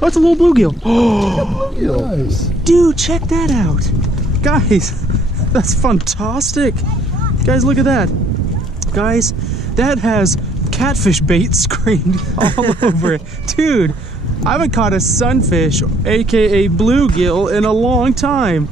Oh, it's a little bluegill. Nice. Dude, check that out. Guys, that's fantastic. Guys, look at that. Guys, that has catfish bait screened all over it. Dude, I haven't caught a sunfish, aka bluegill, in a long time.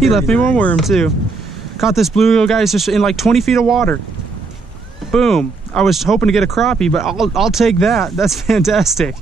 He left me one worm too. Caught this bluegill, guys, just in like 20 feet of water. Boom. I was hoping to get a crappie, but I'll, I'll take that. That's fantastic.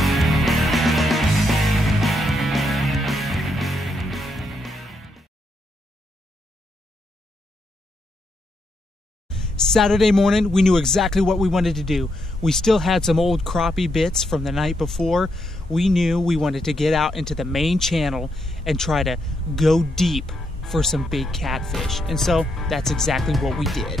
Saturday morning, we knew exactly what we wanted to do. We still had some old crappie bits from the night before. We knew we wanted to get out into the main channel and try to go deep for some big catfish. And so that's exactly what we did.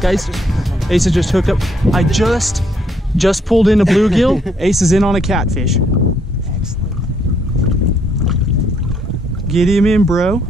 Guys, Asa just hooked up. I just just pulled in a bluegill. Ace is in on a catfish. Get him in, bro.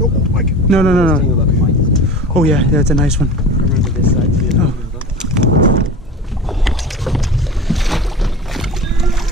Oh. No, no, no, no. Oh yeah, that's a nice one. Oh.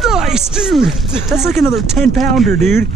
Nice, dude. That's like another 10 pounder, dude.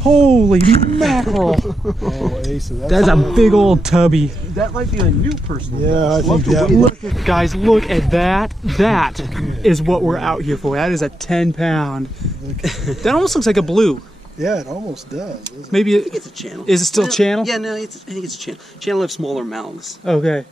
Holy mackerel. Oh, Asa, that's, That's a big old tubby. That might be a new personal. yeah, I best. think Love to that. weigh Look, guys, look at that. That is what we're out here for. That is a 10 pound. That almost looks like a blue. Yeah, it almost does. doesn't it? Maybe it, It's a channel. Is it still No, channel? Yeah, no, it's, I think it's a channel. Channel have smaller mouths. Okay.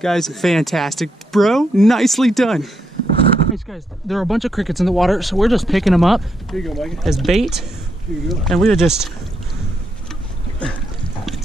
Guys, fantastic. Bro, nicely done. Thanks, guys. There are a bunch of crickets in the water, so we're just picking them up Here you go, Mikey. as bait, Here you go. and we are just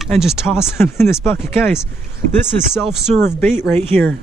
and just toss them in this bucket. Guys, this is self-serve bait right here.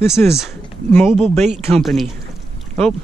This is Mobile Bait Company. Oh,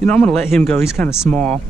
you know, I'm gonna let him go. He's kind of small.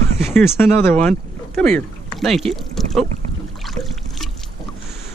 Here's another one. Come here. Thank you. Oh.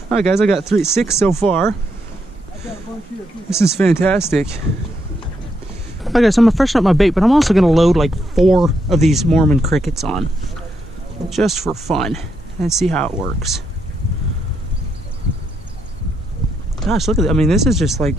All right, guys, I got three, six so far. This is fantastic. Okay, so I'm gonna freshen up my bait, but I'm also gonna load like four of these Mormon crickets on, just for fun, and see how it works. Gosh, look at that! I mean, this is just like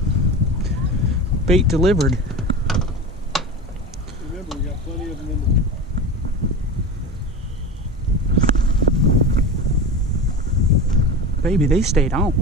bait delivered. Remember, we got plenty of them in Baby, they stayed on.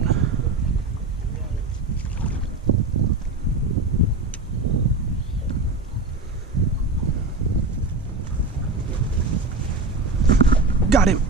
Got him.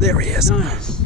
There he is. Nice.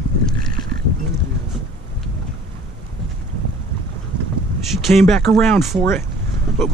She came back around for it. Oh.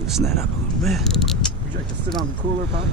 Loosen that up a little bit. Would you like to sit on the cooler pouch?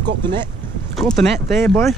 I've got the net. Got the net there, boy.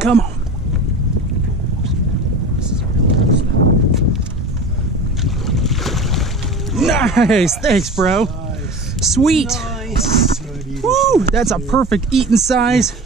Come on. Nice. Thanks, bro. Nice. Sweet. Nice. Woo, that's a perfect eating size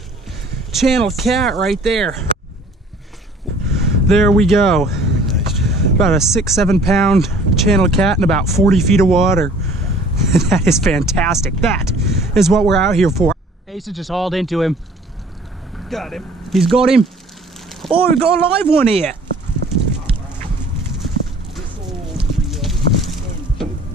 channel cat right there. There we go. About a six, seven pound channel cat in about 40 feet of water. that is fantastic. That is what we're out here for. Ace just hauled into him. Got him. He's got him. Oh, we got a live one here.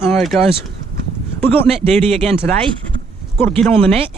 All right, guys. We got net duty again today. Got to get on the net.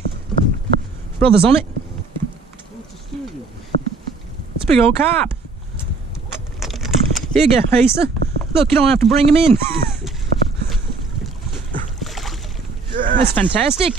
Brother's on it. It's a big old carp. Here you go, Asa. Look, you don't have to bring him in. That's fantastic.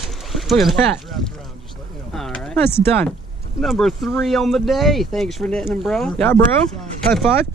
Look at that. Wrapped around, just let you know. All right. That's done. Number three on the day. Thanks for netting them, bro. Yeah, bro. High five.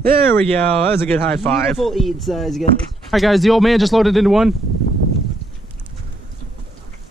There we go. That was a good high five. Beautiful eat size, guys. All right, guys, the old man just loaded into one.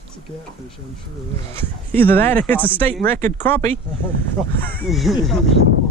It's a catfish, I'm sure that. Either that, or it's a state record crappie.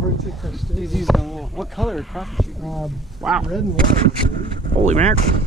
Or it's a crustacean. He's using a little- What color crappie shoot? Um, Wow. red and white. dude. Holy mackerel.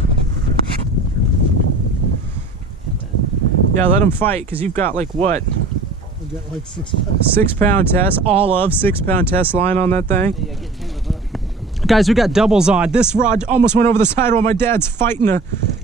Yeah, let them fight because you've got like what? I've got like six pounds. Six pound test, all of six pound test line on that thing. Yeah, get. Guys, we got doubles on. This rod almost went over the side while my dad's fighting a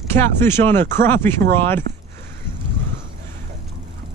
catfish on a crappie rod.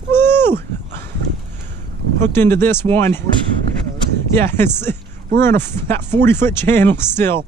Woo! Hooked into this one. Yeah, it's we're on a f- that 40 foot channel still,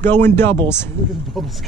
going doubles. Look at the bubbles.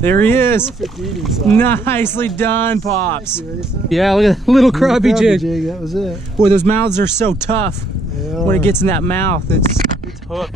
There he is. Oh, perfect eating size. Nicely done, pops. Thank you, Asa. Yeah, look at that little crappie Crappie jig. That was it. Boy, those mouths are so tough. When it gets in that mouth, it's it's hooked.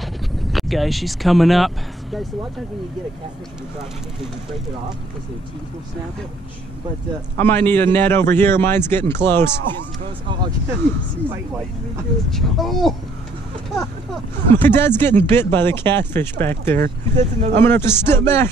Guys, she's coming up. Guys, so a lot of times when you get a catfish with a crappie, you break it off because their teeth will snap it. But uh, I might need a net over here. Mine's getting close. against oh, I'll get He's fighting me good. Oh! My dad's getting bit by the catfish back there. I'm gonna have to step back.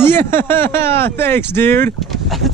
Yeah, thanks, dude.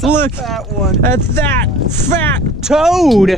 Look, That one. that's that fat toad.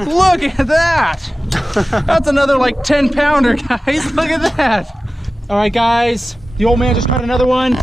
Look at that. That's another like 10 pounder, guys. Look at that. All right, guys. The old man just caught another one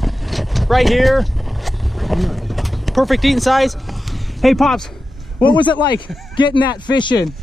right here. Perfect eating size. Hey, Pops, what was it like getting that fish in?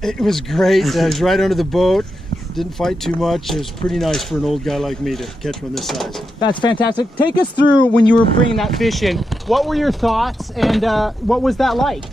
It was great. I was right under the boat. Didn't fight too much. It was pretty nice for an old guy like me to catch one this size. That's fantastic. Take us through when you were bringing that fish in. What were your thoughts and uh, what was that like?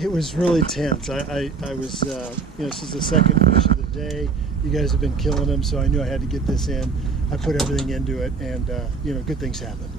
It was really tense. I, I, I was, uh, you know, this is the second fish of the day. You guys have been killing them, so I knew I had to get this in. I put everything into it, and uh, you know, good things happen.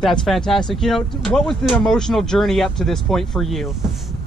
That's fantastic. You know, what was the emotional journey up to this point for you?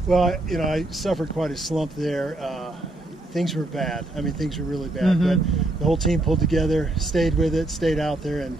Well, I, you know, I suffered quite a slump there. Uh, things were bad. I mean, things were really bad. But the whole team pulled together, stayed with it, stayed out there, and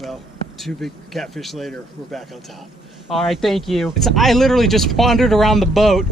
well, two big catfish later, we're back on top. All right, thank you. It's, I literally just wandered around the boat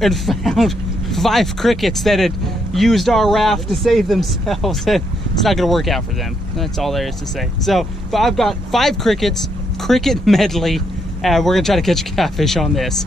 and found five crickets that had used our raft to save themselves. And it's not going to work out for them. That's all there is to say. So, but I've got five crickets, cricket medley. Uh, we're going to try to catch a catfish on this.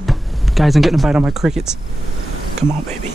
Guys, I'm getting a bite on my crickets. Come on, baby.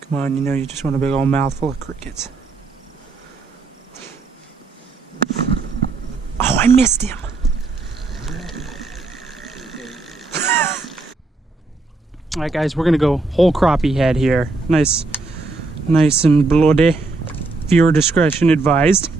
Come on, you know you just want a big old mouthful of crickets. Oh, I missed him. All right, guys, we're gonna go whole crappie head here. Nice, nice and bloody. Viewer discretion advised.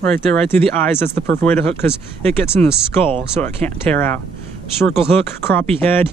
Right there, right through the eyes. That's the perfect way to hook because it gets in the skull, so it can't tear out. Circle hook, crappie head.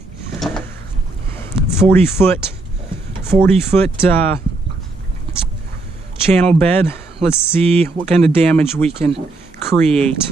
40 foot 40 foot uh, channel bed. Let's see what kind of damage we can create.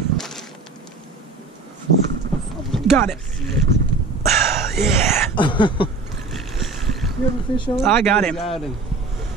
Got it. You have a fish on? I got him. Got him.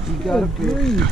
You got a fish. Grief.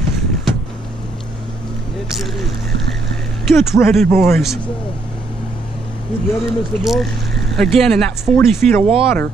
Get ready, boys. You ready, Mr. Bolt? Again, in that 40 feet of water.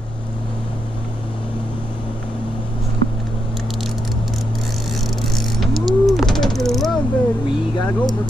Woo, making a run, baby. We gotta go for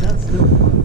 That's still fun.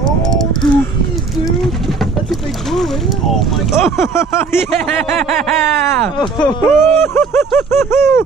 Oh, geez, dude. That's a big blue, isn't it? Oh, my God. Oh, yeah!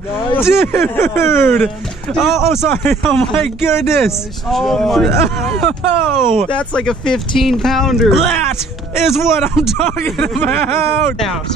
Nice. Dude! Oh, oh, sorry. Oh my goodness. Oh, my Oh, That's like a 15 pounder. that is what I'm talking about. Out.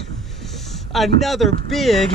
Another big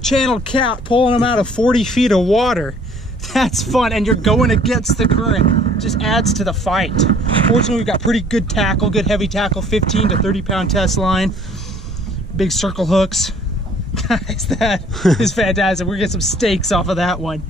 channel cat pulling them out of 40 feet of water. That's fun, and you're going against the current. Just adds to the fight. Fortunately, we've got pretty good tackle, good heavy tackle, 15 to 30 pound test line, big circle hooks. Guys, that is fantastic. We're gonna get some steaks off of that one.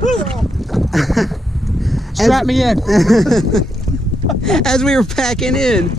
Strap me in. As we were packing in,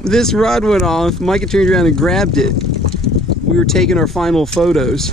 this rod went off. Micah turned around and grabbed it. We were taking our final photos.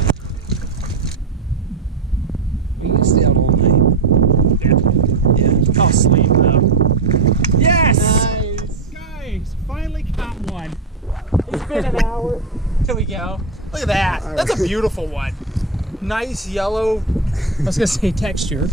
We can stay out all night. I'll sleep though. Yes! Nice. Guys, finally caught one. It's been an hour. Here we go. Look at that. That's a beautiful one. Nice yellow, I was gonna say texture.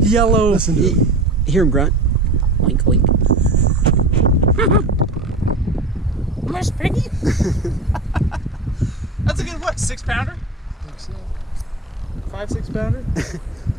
Yellow. Listen to it. Hear him grunt. Wink, wink. Miss Piggy. That's a good what? Six pounder? Five, six pounder?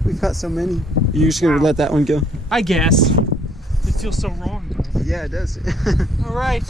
We caught so many. You're just gonna Wow. let that one go? I guess. It feels so wrong though. Yeah, it does. All right.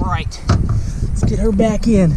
Right. Let's get her back in.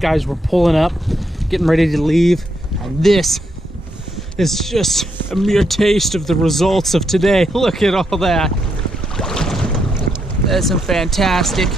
Guys, we're pulling up, getting ready to leave, and this is just a mere taste of the results of today. Look at all that. That's some fantastic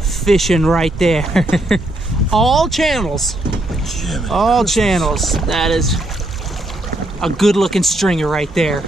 fishing right there. all channels. All channels. That is a good looking stringer right there.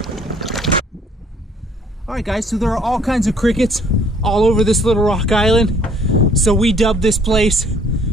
All right, guys, so there are all kinds of crickets all over this little rock island. So we dubbed this place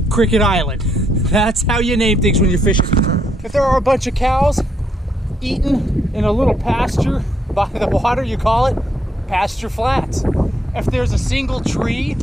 Cricket Island. That's how you name things when you're fishing. If there are a bunch of cows eating in a little pasture by the water, you call it pasture flats. If there's a single tree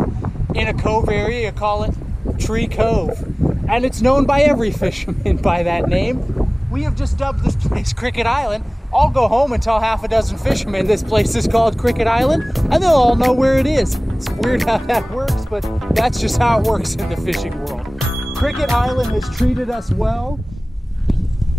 in a cove area, you call it Tree Cove. And it's known by every fisherman by that name. We have just dubbed this place Cricket Island. I'll go home and tell half a dozen fishermen this place is called Cricket Island, and they'll all know where it is. It's weird how that works, but that's just how it works in the fishing world. Cricket Island has treated us well.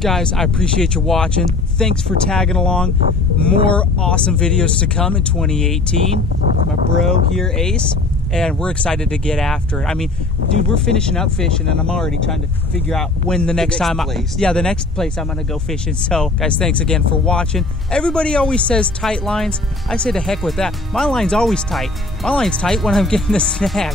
Guys, I appreciate you watching. Thanks for tagging along. More awesome videos to come in 2018. My bro here, Ace, and we're excited to get after it. I mean, dude, we're finishing up fishing, and I'm already trying to figure out when the next, next time. I, place. yeah, the next place I'm gonna go fishing. So, guys, thanks again for watching. Everybody always says tight lines. I say to heck with that. My line's always tight. My line's tight when I'm getting a snag.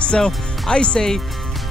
So I say,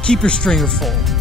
keep your stringer full.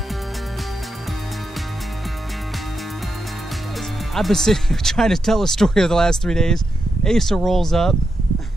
I've been sitting here trying to tell a story of the last three days. Asa rolls up,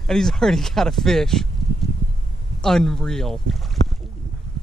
and he's already got a fish. Unreal.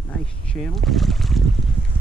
nice channel.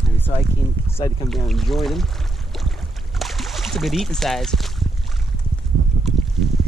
And so I came, decided to come down and join him. It's a good eating size.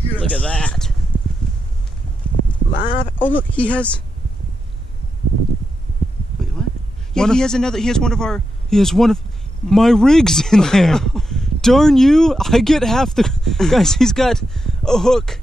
Look at that. Live. Oh look, he has. Wait, what? Yeah, One he of- has another. He has one of our. He has one of my rigs in there. Darn you! I get half the guys. He's got a hook.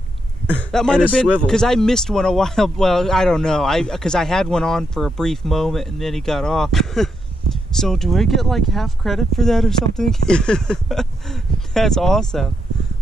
That might have been because I missed one a while. Well, I don't know. I because I had one on for a brief moment and then he got off. so do I get like half credit for that or something? That's awesome.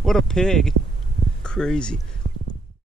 What a pig. Crazy.